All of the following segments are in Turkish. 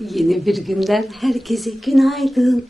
Yeni bir günden herkese günaydın.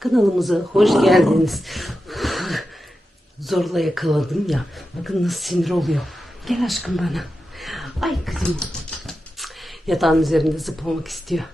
Kanalımıza hoş geldiniz. Zorla yakaladım ya. Bakın nasıl sinir oluyor. Gel aşkım bana. Ay kızım. Yatağın üzerinde zıplamak istiyor.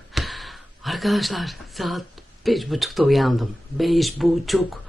Arkadaşlar saat beş buçukta uyandım. Beş buçuk.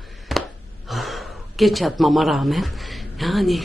Geç yatmama rağmen yani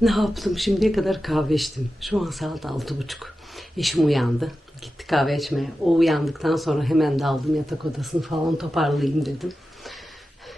ne yaptım şimdiye kadar kahve içtim. Şu an saat altı buçuk. Eşim uyandı. Gitti kahve içmeye. O uyandıktan sonra hemen daldım yatak odasını falan toparlayayım dedim.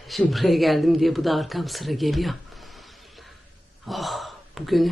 Şimdi buraya geldim diye bu da arkam sıra geliyor. Oh bugünü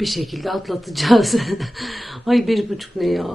bir şekilde atlatacağız. Ay bir buçuk ne ya.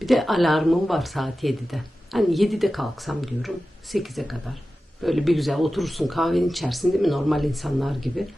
Bir de alarmım var saat 7'de. Hani 7'de kalksam diyorum 8'e kadar. Böyle bir güzel oturursun kahveni içersin değil mi normal insanlar gibi.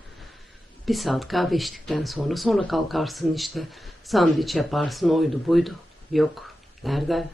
Bir saat kahve içtikten sonra sonra kalkarsın işte sandviç yaparsın oydu buydu. Yok. Nerede?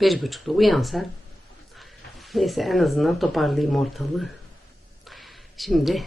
Beş buçukta uyan sen. Neyse en azından toparlayayım ortalığı. Şimdi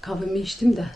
kahvemi içtim de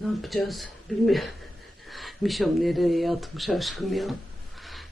ne yapacağız bilmiyorum. Mişom nereye yatmış aşkım ya.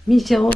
Mişom.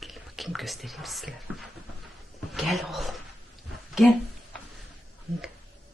Gel bakayım göstereyim size. Gel oğlum. Gel.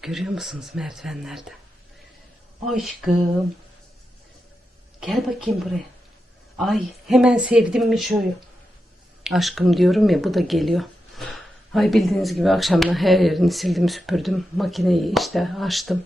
Görüyor musunuz merdivenlerde? Aşkım. Gel bakayım buraya. Ay hemen sevdim Mişo'yu. Aşkım diyorum ya bu da geliyor. Ay bildiğiniz gibi akşamdan her yerini sildim süpürdüm. Makineyi işte açtım.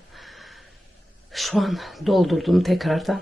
Şu an doldurdum tekrardan.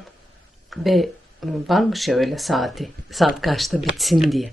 Ve varmış ya öyle saati. Saat kaçta bitsin diye.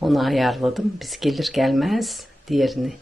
Onu ayarladım. Biz gelir gelmez diğerini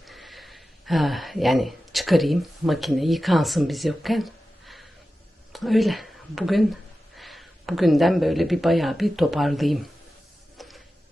ha, yani çıkarayım makine yıkansın biz yokken. Öyle. Bugün bugünden böyle bir bayağı bir toparlayayım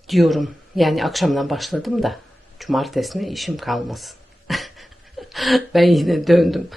diyorum. Yani akşamdan başladım da cumartesine işim kalmasın. ben yine döndüm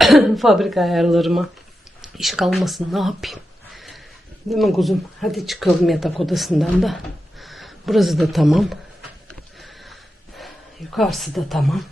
fabrika ayarlarıma. İş kalmasın ne yapayım? Değil mi kuzum? Hadi çıkalım yatak odasından da. Burası da tamam. Yukarısı da tamam.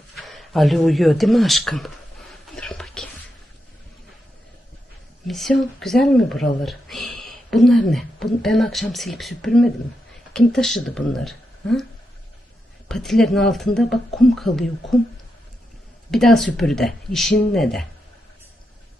Ali uyuyor değil mi aşkım? Dur bakayım. Misyon güzel mi buraları? Bunlar ne? Ben akşam silip süpürmedim mi? Kim taşıdı bunları? Ha? Patilerin altında bak kum kalıyor kum. Bir daha süpür de. İşin ne de.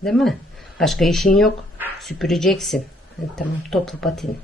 Değil mi? Başka işin yok. Süpüreceksin. Hadi tamam topla patini.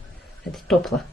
Hadi topla.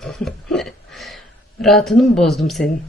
Rahatını mı bozdum senin?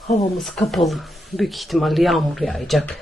Havamız kapalı. Büyük ihtimalle yağmur yağacak.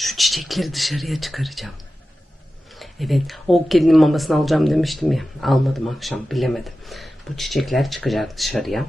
Şu çiçekleri dışarıya çıkaracağım. Evet, o kedinin mamasını alacağım demiştim ya. Almadım akşam, bilemedim. Bu çiçekler çıkacak dışarıya.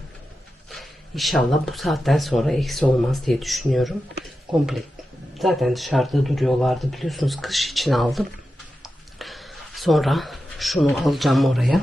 İnşallah bu saatten sonra eksi olmaz diye düşünüyorum. Komple zaten dışarıda duruyorlardı biliyorsunuz kış için aldım. Sonra şunu alacağım oraya.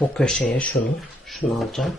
O köşeye şunu, şunu alacağım.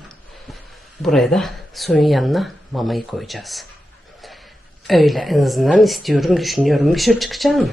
Buraya da suyun yanına mamayı koyacağız. Öyle en azından istiyorum, düşünüyorum. Bir şey çıkacak mı?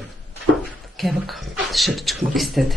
Gel bakalım. Dışarı çıkmak istedi.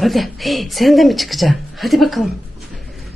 Hadi. Hey, sen de mi çıkacaksın? Hadi bakalım.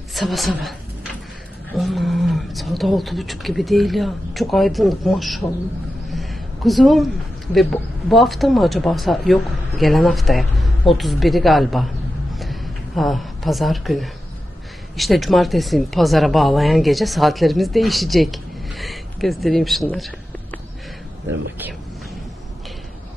Sabah sabah. Aman saat altı buçuk gibi değil ya. Çok aydınlık maşallah. Kuzum. Ve bu, bu hafta mı acaba? Yok. Gelen haftaya. 31'i galiba. Ha, pazar günü. İşte cumartesi pazara bağlayan gece saatlerimiz değişecek. Göstereyim şunları. Dur bakayım.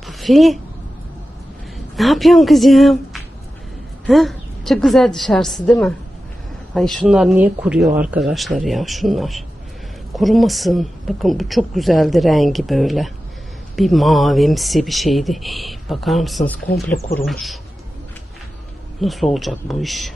Pufi. Ne yapıyorsun kızım? Ha? Çok güzel dışarısı değil mi? Ay şunlar niye kuruyor arkadaşlar ya şunlar. Kurumasın. Bakın bu çok güzeldi rengi böyle. Bir mavimsi bir şeydi. Bakar mısınız komple kurumuş. Nasıl olacak bu iş?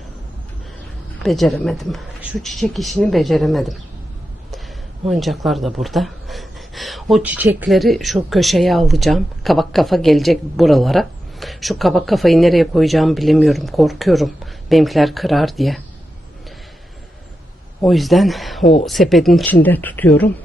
Beceremedim. Şu çiçek işini beceremedim. Oyuncaklar da burada. O çiçekleri şu köşeye alacağım. Kabak kafa gelecek buralara. Şu kabak kafayı nereye koyacağımı bilemiyorum. Korkuyorum. Benimkiler kırar diye. O yüzden o sepetin içinde tutuyorum.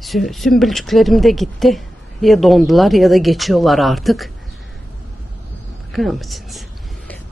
Sü- Sümbülcüklerim de gitti. Ya dondular ya da geçiyorlar artık. Bakar mısınız?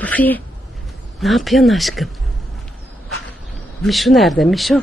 Bufi ne yapıyorsun aşkım? Mişu nerede Mişu?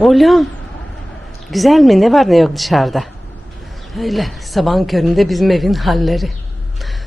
Oğlum. Güzel mi? Ne var ne yok dışarıda? Öyle sabahın köründe bizim evin halleri.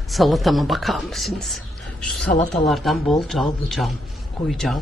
Salatama bakar mısınız? Şu salatalardan bolca alacağım, koyacağım.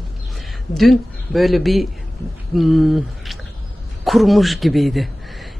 Dün böyle bir hmm, kurumuş gibiydi.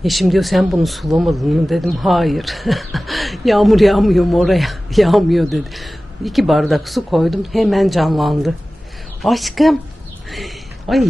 Eşim diyor sen bunu sulamadın mı dedim hayır. Yağmur yağmıyor mu oraya? Yağmıyor dedi. İki bardak su koydum hemen canlandı. Aşkım. Ay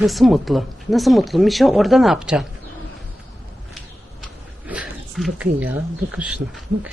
nasıl mutlu. Nasıl mutlu. Mişo orada ne yapacaksın? Bakın ya bakın şuna. Bak.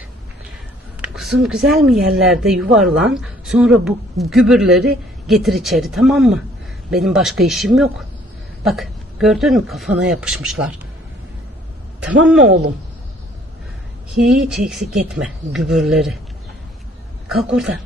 Kuzum güzel mi yerlerde yuvarlan. Sonra bu gübürleri getir içeri tamam mı? Benim başka işim yok. Bak gördün mü kafana yapışmışlar. Tamam mı oğlum? Hiç eksik etme gübürleri. Kalk oradan.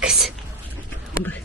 Kız. Bak.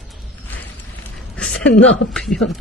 Sen ne yapıyorsun?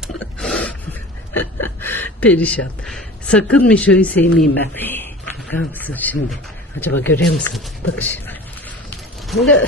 Perişan. Sakın Mişo'yu sevmeyeyim ben. Bakar mısın şimdi? Acaba görüyor musun? Bak şimdi.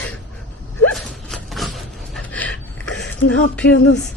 Kız, ne yapıyorsunuz?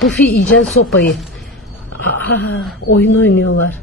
Pufi yiyeceksin sopayı. Aa, oyun oynuyorlar.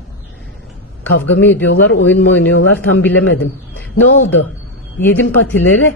Kavga mı ediyorlar, oyun mu oynuyorlar tam bilemedim. Ne oldu? Yedim patileri.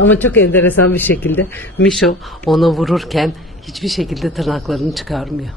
Ama çok enteresan bir şekilde Mişo ona vururken hiçbir şekilde tırnaklarını çıkarmıyor.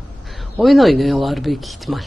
Oyun oynuyorlar büyük ihtimal.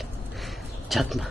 Çatma.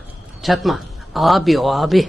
Çatma. Abi o abi.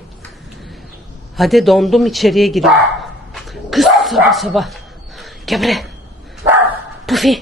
Hadi dondum içeriye gidiyorum. Kız sabah sabah. Buraya. Pufi.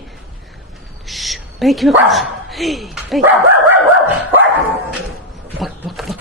Şş, ben kime konuşuyorum? Ben kime? Bak bak bak.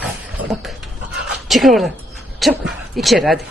Bak. Çıkın oradan. Çabuk. İçeri hadi.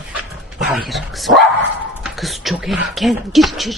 Hayır kızım. Kız çok erken. Gir içeri.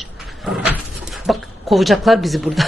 Bak kovacaklar bizi burada.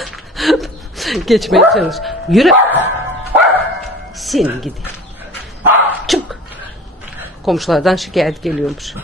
Geçmeye çalış. Yürü. Senin gidi. Çabuk. Komşulardan şikayet geliyormuş.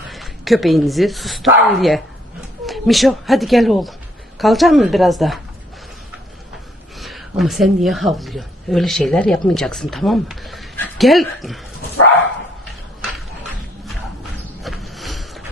Köpeğinizi susturun diye. Mişo hadi gel oğlum. Kalacak mı biraz daha? Ama sen niye havlıyorsun? Öyle şeyler yapmayacaksın tamam mı? Gel.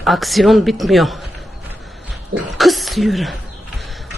Aksiyon bitmiyor. Kız yürü.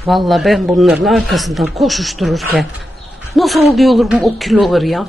Vallahi ben bunların arkasından koşuştururken nasıl oluyor bu o kiloları ya?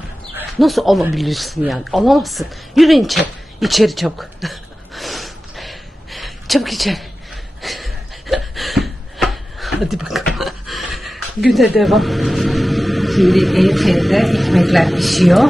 Nasıl alabilirsin yani? Alamazsın. Yürüyün içeri. İçeri çabuk. çabuk içeri. Hadi bakalım. Güne devam. Şimdi evde ekmekler pişiyor.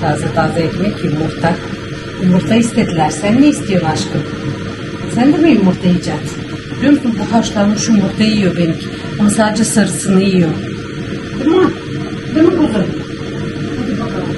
Taze taze ekmek, yumurta. Yumurta istediler. Sen ne istiyorsun aşkım? Sen de mi yumurta yiyeceksin? Biliyor musun bu haşlanmış yumurta yiyor benimki. Ama sadece sarısını yiyor. Değil mi? Değil mi kuzum? Hadi bakalım.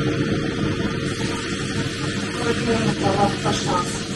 Hadi yumurtalar haşlansın.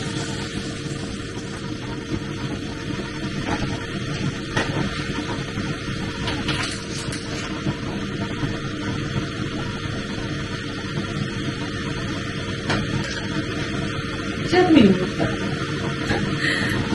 Güzel mi yumurta?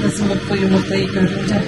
Nasıl yumurtayı görünce.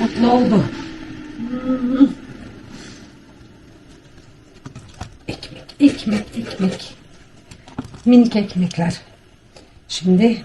Mutlu oldu. Ekmek, ekmek, ekmek. Minik ekmekler. Şimdi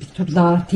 bir tur daha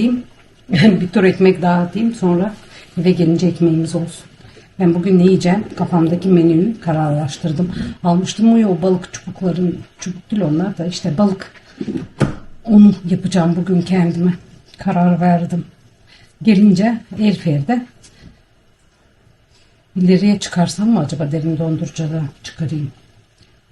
bir tur ekmek daha. Sonra eve gelince ekmeğimiz olsun. Ben bugün ne yiyeceğim? Kafamdaki menüyü kararlaştırdım. Almıştım mı o balık çubukların, çubuk değil onlar da işte balık. Onu yapacağım bugün kendime. Karar verdim. Gelince Elfiyer'de ileriye çıkarsam mı acaba derin dondurucuda çıkarayım.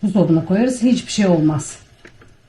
Buzdolabına koyarız hiçbir şey olmaz.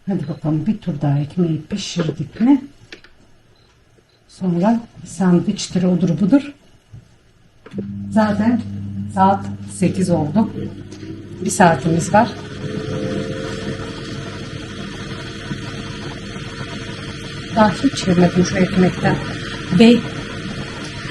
Hadi bakalım bir tur daha ekmeği pişirdik mi? Sonra sandviçtir odur budur. Zaten saat 8 oldu. Bir saatimiz var. Daha hiç yemedim şu ekmekten. Ve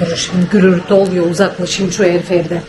dur şimdi gürültü oluyor uzaklaşayım şu herif evde.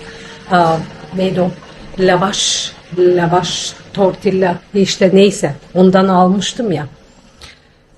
Aa, neydi o? Lavaş, lavaş, tortilla işte neyse ondan almıştım ya.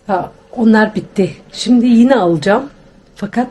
Ha, onlar bitti. Şimdi yine alacağım. Fakat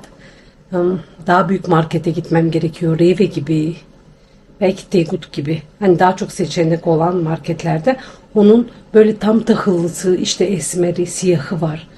daha büyük markete gitmem gerekiyor. Reve gibi, belki Tegut gibi. Hani daha çok seçenek olan marketlerde onun böyle tam tahıllısı, işte esmeri, siyahı var.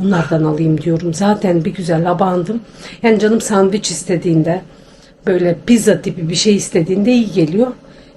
Onlardan alayım diyorum. Zaten bir güzel abandım. Yani canım sandviç istediğinde böyle pizza tipi bir şey istediğinde iyi geliyor.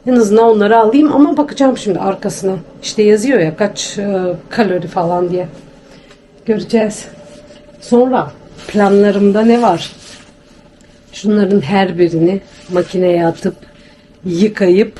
En azından onları alayım ama bakacağım şimdi arkasına. İşte yazıyor ya kaç e, kalori falan diye. Göreceğiz. Sonra planlarımda ne var? Şunların her birini makineye atıp yıkayıp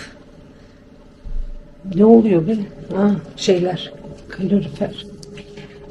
ne oluyor be? Ha, şeyler kalorifer.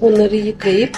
Onları yıkayıp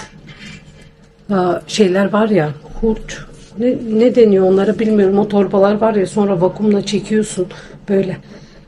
ha, şeyler var ya hurç ne, ne deniyor onlara bilmiyorum o torbalar var ya sonra vakumla çekiyorsun böyle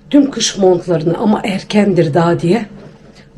tüm kış montlarını ama erkendir daha diye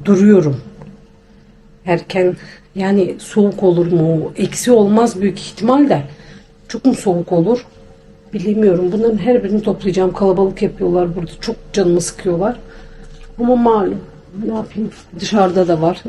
duruyorum erken yani soğuk olur mu? Eksi olmaz büyük ihtimalle. Çok mu soğuk olur? Bilemiyorum. Bunların her birini toplayacağım. Kalabalık yapıyorlar burada. Çok canımı sıkıyorlar. Ama malum. Ne yapayım? Dışarıda da var.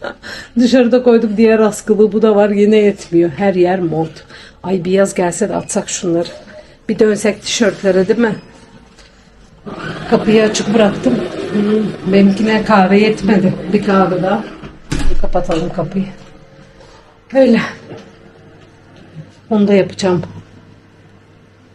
Dışarıda koyduk diğer askılı. Bu da var. Yine yetmiyor. Her yer mont. Ay bir yaz gelse de atsak şunları. Bir dönsek tişörtlere değil mi? Kapıyı açık bıraktım. Hmm, benimkine kahve yetmedi. Bir kahve daha. Kapatalım kapıyı. Öyle. Onu da yapacağım.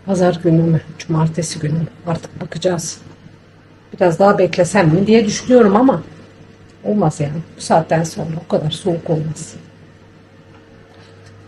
Pazar günü mü? Cumartesi günü mü? Artık bakacağız. Biraz daha beklesem mi diye düşünüyorum ama olmaz yani. Bu saatten sonra o kadar soğuk olmaz.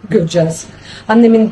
Göreceğiz. Annemin e,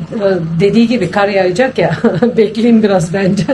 dediği gibi kar yağacak ya. Bekleyin biraz bence.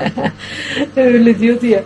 Öyle diyordu ya.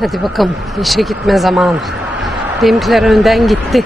Hadi bakalım işe gitme zamanı. Benimkiler önden gitti.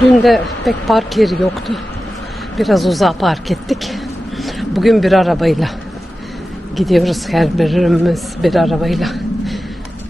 Dün de pek park yeri yoktu. Biraz uzağa park ettik. Bugün bir arabayla gidiyoruz her birimiz bir arabayla.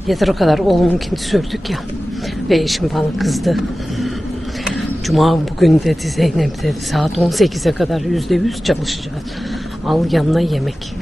Yeter o kadar oğlumun sürdük ya. Ve eşim bana kızdı. Cuma bugün dedi Zeynep dedi saat 18'e kadar yüzde yüz çalışacağız. Al yanına yemek.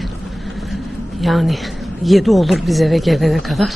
Yani 7 olur biz eve gelene kadar.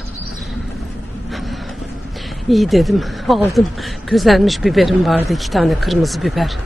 İyi dedim. Aldım. Közlenmiş biberim vardı. iki tane kırmızı biber.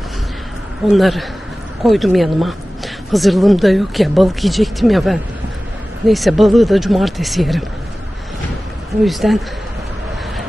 Onları koydum yanıma. Hazırlığım da yok ya. Balık yiyecektim ya ben. Neyse balığı da cumartesi yerim. O yüzden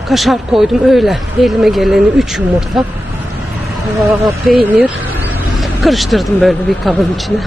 kaşar koydum öyle. Elime geleni 3 yumurta. aa, Peynir. Karıştırdım böyle bir kabın içine.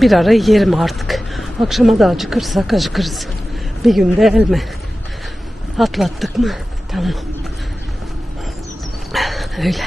Bir ara yerim artık. Akşama da acıkırsak acıkırız. Bir günde elme. Atlattık mı? Tamam. Öyle.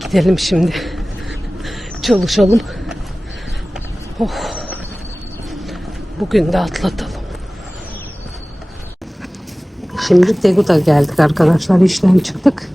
Gidelim şimdi. Çalışalım. Oh. Bugün de atlatalım. Şimdi Tegut'a geldik arkadaşlar. İşten çıktık.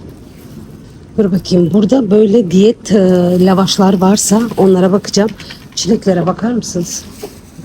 Dur bakayım. Burada böyle diyet e, lavaşlar varsa onlara bakacağım. Çileklere bakar mısınız?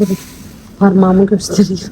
Durun. Parmağımı göstereyim.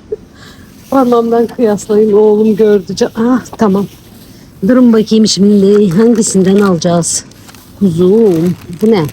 Parmağımdan kıyaslayın. Oğlum gördü. Ah tamam. Durun bakayım şimdi. Hangisinden alacağız? Kuzum. Bu ne?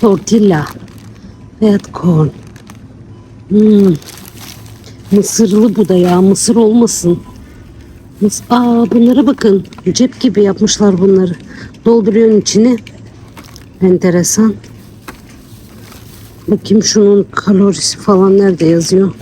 Tortilla. Red corn. Hmm. Mısırlı bu da ya. Mısır olmasın. Mıs Aa bunlara bakın. Cep gibi yapmışlar bunları. Dolduruyorsun içini. Enteresan. Bakayım şunun kalorisi falan nerede yazıyor?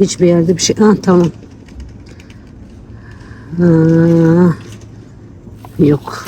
Hiçbir yerde bir şey. Ah tamam. Ha, yok.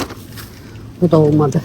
Bu da olmadı.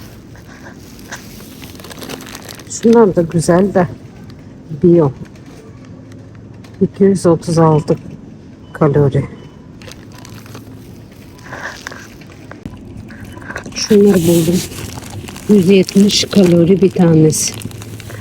Şunlar da güzel de. Bio. 236 kalori. Şunları buldum. 170 kalori bir tanesi.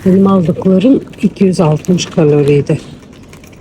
Benim aldıklarım 260 kaloriydi.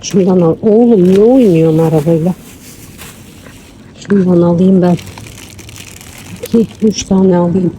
Şundan al. Oğlum ne oynuyorsun arabayla? Şundan alayım ben. 2, 3 tane alayım.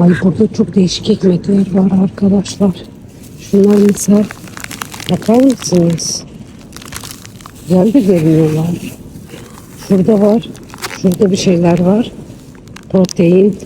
Ay burada çok değişik ekmekler var arkadaşlar. Şunlar mesela bakar mısınız? Güzel de görünüyorlar. Şurada var. Şurada bir şeyler var. Protein.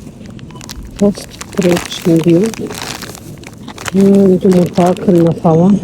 Post protein diyor. Hmm, yumurta akınma falan.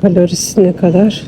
Kalorisi ne kadar?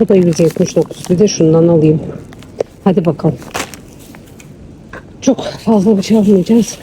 Bu da 179. Bir de şundan alayım. Hadi bakalım. Çok fazla bir şey almayacağız.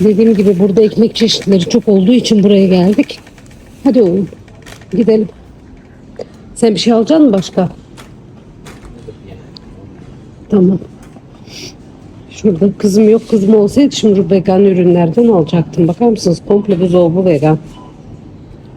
Dediğim gibi burada ekmek çeşitleri çok olduğu için buraya geldik. Hadi oğlum. Gidelim. Sen bir şey alacaksın mı başka? Tamam. Şurada kızım yok. Kızım olsaydı şimdi bu vegan ürünlerden alacaktım. Bakar mısınız? Komple buzdolabı vegan.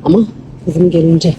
Ama kızım gelince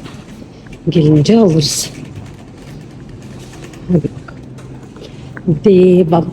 gelince alırız. Hadi bakalım. Devam.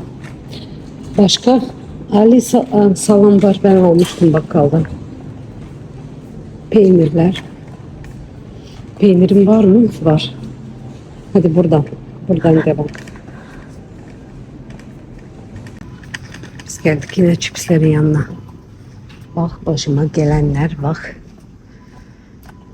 Başka? Ali sa- salam var. Ben almıştım bakkaldan. Peynirler. Peynirim var mı? Var. Hadi buradan. Buradan devam. Biz geldik yine çipslerin yanına. Bak başıma gelenler bak.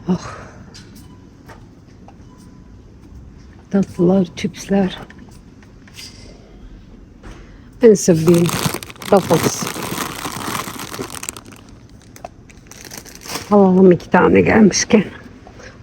Oh. Tatlılar, çipsler. En sevdiğim Ruffles. Alalım iki tane gelmişken.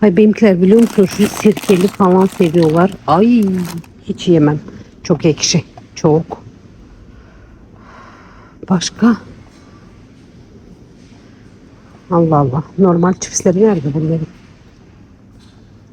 Ay benimkiler biliyor musun şu sirkeli falan seviyorlar. Ay hiç yemem. Çok ekşi. Çok. Başka? Allah Allah. Normal çipsleri nerede bunların?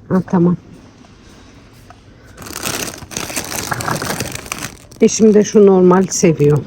Ha tamam. Eşim de şu normal seviyor.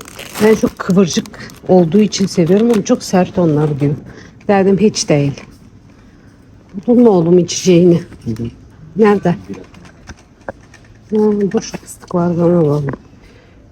Ben çok kıvırcık olduğu için seviyorum ama çok sert onlar diyor. Derdim hiç değil. Buldun mu oğlum içeceğini? Nerede? Dur şu fıstıklardan alalım.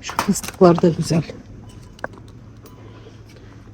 Şu fıstıklar da güzel.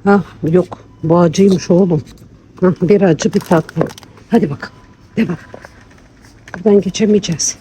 Ha yok. Bu acıymış oğlum. Ha, bir acı bir tatlı. Hadi bakalım. De bak. Buradan geçemeyeceğiz.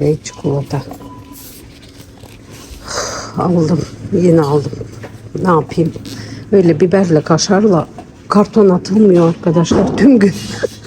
Ve çikolata. Aldım. Yine aldım. Ne yapayım? Öyle biberle kaşarla karton atılmıyor arkadaşlar tüm gün.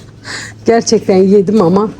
Gerçekten yedim ama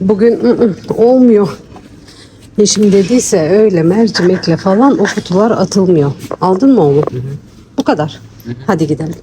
bugün ı ı, olmuyor. Eşim dediyse öyle mercimekle falan o kutular atılmıyor. Aldın mı oğlum? Bu kadar. Hadi gidelim.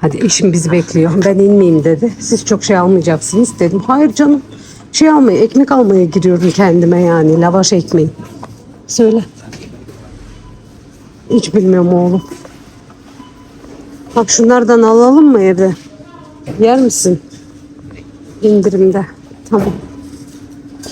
Hadi eşim bizi bekliyor. Ben inmeyeyim dedi. Siz çok şey almayacaksınız dedim. Hayır canım. Şey almaya, ekmek almaya giriyorum kendime yani. Lavaş ekmeği. Söyle. Hiç bilmiyorum oğlum. Bak şunlardan alalım mı evde? Yer misin? İndirimde. Tamam.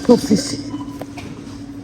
Hafif.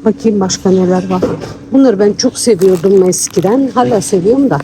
Bakayım başka neler var. Bunları ben çok seviyordum eskiden. Hala seviyorum da.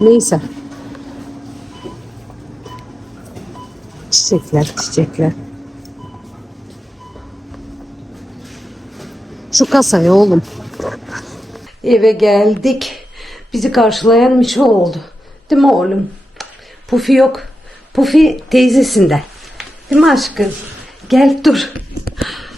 Neyse. Çiçekler, çiçekler. Şu kasaya oğlum. Eve geldik. Bizi karşılayan Mişo oldu. Değil mi oğlum? Pufi yok. Pufi teyzesinde. Değil mi aşkım? Gel dur.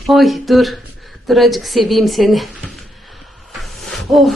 Oy dur. Dur acık seveyim seni. Of.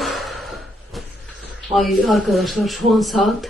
Ay arkadaşlar şu an saat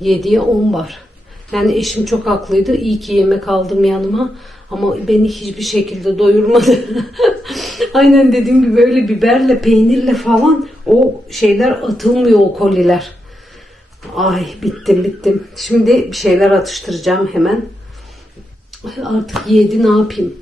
7'ye 10 var. Yani eşim çok haklıydı. İyi ki yemek aldım yanıma. Ama beni hiçbir şekilde doyurmadı. Aynen dediğim gibi öyle biberle, peynirle falan o şeyler atılmıyor o koliler. Ay bittim bittim. Şimdi bir şeyler atıştıracağım hemen. Artık yedi ne yapayım?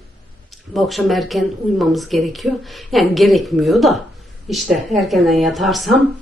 Bu akşam erken uyumamız gerekiyor. Yani gerekmiyor da işte erkenden yatarsam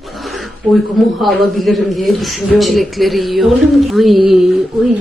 uykumu alabilirim diye düşünüyorum. Çilekleri yiyor. Oğlum ay ay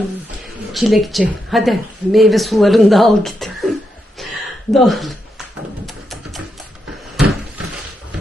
çilekçi. Hadi meyve sularını da al git. Dal.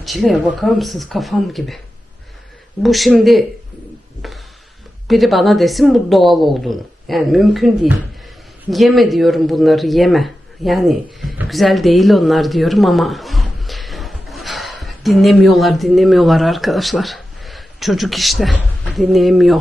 Çileğe bakar mısınız kafam gibi. Bu şimdi biri bana desin bu doğal olduğunu. Yani mümkün değil. Yeme diyorum bunları yeme. Yani güzel değil onlar diyorum ama dinlemiyorlar dinlemiyorlar arkadaşlar. Çocuk işte dinleyemiyor.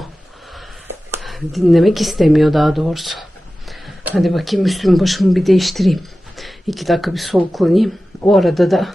Dinlemek istemiyor daha doğrusu. Hadi bakayım üstümü başımı bir değiştireyim. İki dakika bir soluklanayım. O arada da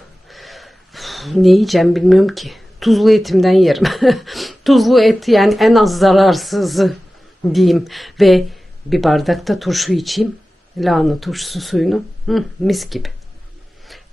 ne yiyeceğim bilmiyorum ki. Tuzlu etimden yerim. Tuzlu et yani en az zararsızı diyeyim. Ve bir bardakta turşu içeyim. Lahana turşusu suyunu. Hı, mis gibi.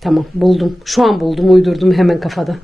Tamam buldum. Şu an buldum uydurdum hemen kafada.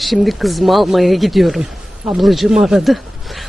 Şimdi kızımı almaya gidiyorum. Ablacığım aradı.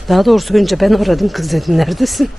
Daha doğrusu önce ben aradım. Kız dedim neredesin?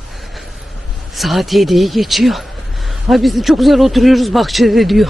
Saat 7'yi geçiyor. Ay biz de çok güzel oturuyoruz bahçede diyor.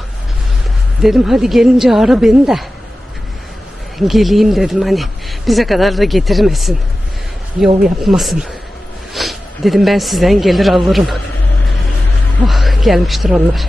Dedim hadi gelince ara beni de. Geleyim dedim hani bize kadar da getirmesin. Yol yapmasın. Dedim ben sizden gelir alırım. Oh, gelmiştir onlar.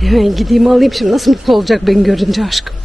Hemen gideyim alayım şimdi. Nasıl mutlu olacak beni görünce aşkım.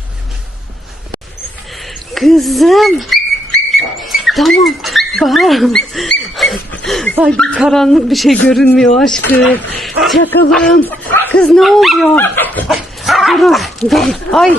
Kızım. Tamam. Bağırma. Ay bir karanlık bir şey görünmüyor aşkım. Çakalım. Kız ne oluyor? Durun. Dur. Ay.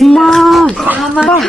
Ma. Bak.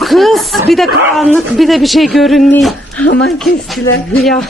Kız bir de karanlık bir de bir şey görünmüyor. Aman kestiler. Ya.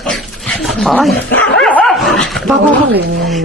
Ay. Bak bak.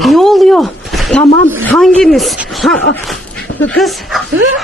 Ne oluyor? Tamam. Hanginiz? Ha, kız.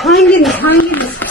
Hanginiz? Hanginiz?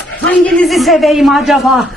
Seveyim acaba?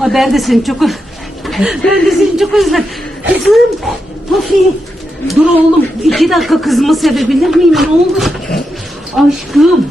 Ay ben de seni çok özledim. Kızım. Tofi. Dur oğlum. iki dakika kızımı sevebilir miyim? Ne oldu? Aşkım.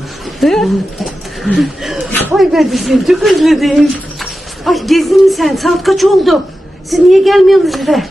Ay ben de seni çok özledim. Ay gezdin sen? Saat kaç oldu? Siz niye gelmiyorsunuz eve?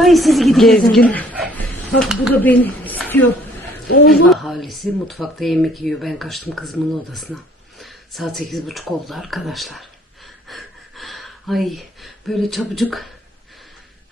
Ay sizi gidin. Gezgin. Bak bu da beni istiyor. Oğlum. Ahalisi mutfakta yemek yiyor. Ben kaçtım kızımın odasına. Saat sekiz buçuk oldu arkadaşlar. Ay böyle çabucak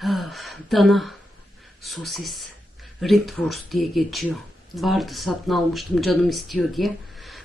ah, dana, sosis, Ritwurst diye geçiyor. Vardı satın almıştım canım istiyor diye.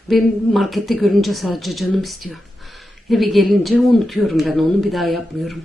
Benim markette görünce sadece canım istiyor. Eve gelince unutuyorum ben onu bir daha yapmıyorum.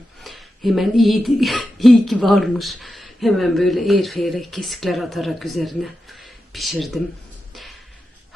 Hemen iyi, iyi ki varmış. Hemen böyle airfryer'e kesikler atarak üzerine pişirdim.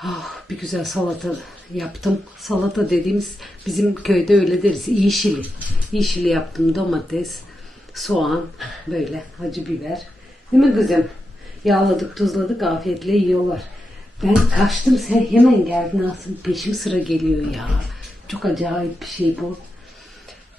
Ah, bir güzel salata yaptım. Salata dediğimiz bizim köyde öyle deriz. İyişili. İyişili yaptım. Domates, soğan, böyle acı biber. Değil mi kızım? Yağladık, tuzladık, afiyetle yiyorlar. Ben kaçtım, sen hemen geldin aslında. Peşim sıra geliyor ya. Çok acayip bir şey bu.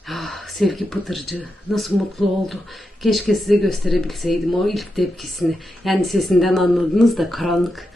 Ah, sevgi pıtırcı nasıl mutlu oldu. Keşke size gösterebilseydim o ilk tepkisini. Yani sesinden anladınız da karanlık.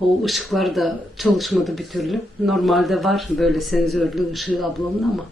O ışıklar da çalışmadı bir türlü. Normalde var böyle sensörlü ışığı ablamın ama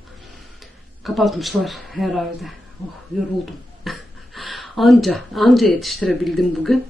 kapatmışlar herhalde. Oh yoruldum. anca, anca yetiştirebildim bugün.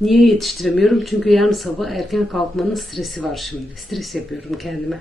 Niye yetiştiremiyorum? Çünkü yarın sabah erken kalkmanın stresi var şimdi. Stres yapıyorum kendime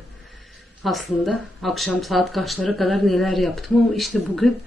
aslında akşam saat kaçlara kadar neler yaptım ama işte bugün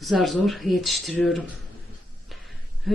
zar zor yetiştiriyorum.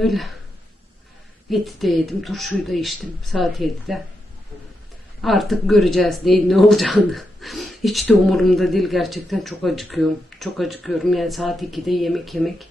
Öyle. Eti de yedim, turşuyu da içtim saat 7'de. Artık göreceğiz neyin ne olacağını. Hiç de umurumda değil gerçekten çok acıkıyorum. Çok acıkıyorum yani saat 2'de yemek yemek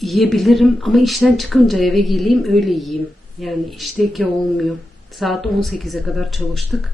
yiyebilirim ama işten çıkınca eve geleyim öyle yiyeyim. Yani işteki olmuyor. Saat 18'e kadar çalıştık.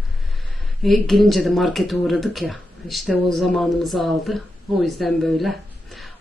E, gelince de markete uğradık ya. İşte o zamanımızı aldı. O yüzden böyle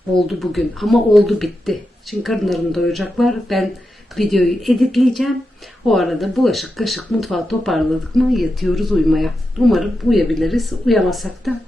oldu bugün. Ama oldu bitti. Şimdi karınlarını doyuracaklar. Ben videoyu editleyeceğim. O arada bulaşık, kaşık, mutfağı toparladık mı yatıyoruz uyumaya. Umarım uyabiliriz. Uyamasak da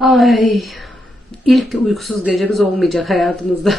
ay ilk uykusuz gecemiz olmayacak hayatımızda.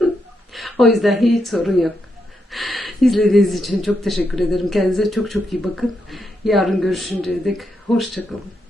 o yüzden hiç sorun yok. İzlediğiniz için çok teşekkür ederim. Kendinize çok çok iyi bakın. Yarın görüşünceye dek hoşçakalın.